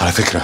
على فكرة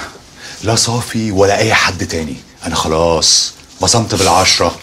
لا صافي ولا أي حد تاني. أنا خلاص بصمت بالعشرة.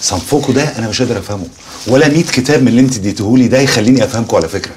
صنفكوا ده أنا مش قادر أفهمه. ولا 100 كتاب من اللي أنت اديتهولي ده يخليني أفهمكوا على فكرة.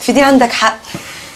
في دي عندك حق.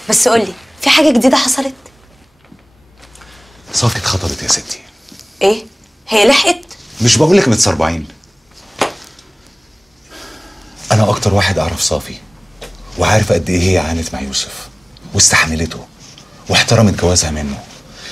بس قولي في حاجة جديدة حصلت؟ صافي اتخطبت يا ستي. إيه؟ هي لحقت؟ مش بقول لك متسربعين. أنا أكتر واحد أعرف صافي وعارف قد إيه هي عانت مع يوسف واستحملته. واحترمت جوازها منه.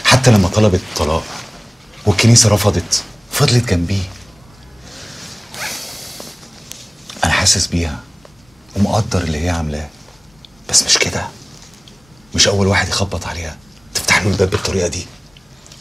حتى لما طلبت الطلاق والكنيسة رفضت فضلت جنبيه. أنا حاسس بيها ومقدر اللي هي عاملاه بس مش كده. مش أول واحد يخبط عليها. تفتح له الباب بالطريقة دي.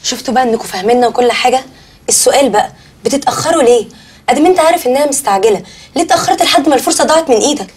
شفتوا بقى انكم فاهميننا وكل حاجة؟ السؤال بقى بتتأخروا ليه؟ ادام أنت عارف إنها مستعجلة. ليه اتأخرت لحد ما الفرصة ضاعت من إيدك؟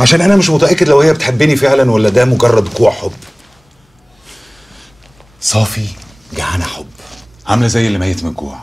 عشان أنا مش متأكد لو هي بتحبني فعلا ولا ده مجرد جوع حب. صافي. جعانه حب. عاملة زي اللي ميت من الجوع.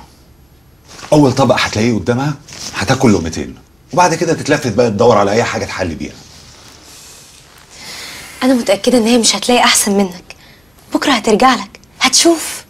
أول طبق هتلاقيه قدامها هتاكل لقمتين. وبعد كده تتلفت بقى تدور على أي حاجة تحل بيها. أنا متأكدة إن هي مش هتلاقي أحسن منك. بكرة هترجع لك. هتشوف.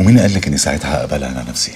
ومين قال لك إني ساعتها هقبلها على نفسي؟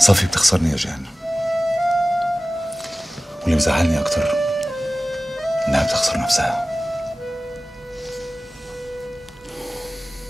صافي بتخسرني يا جان واللي مزعلني أكتر إنها بتخسر نفسها.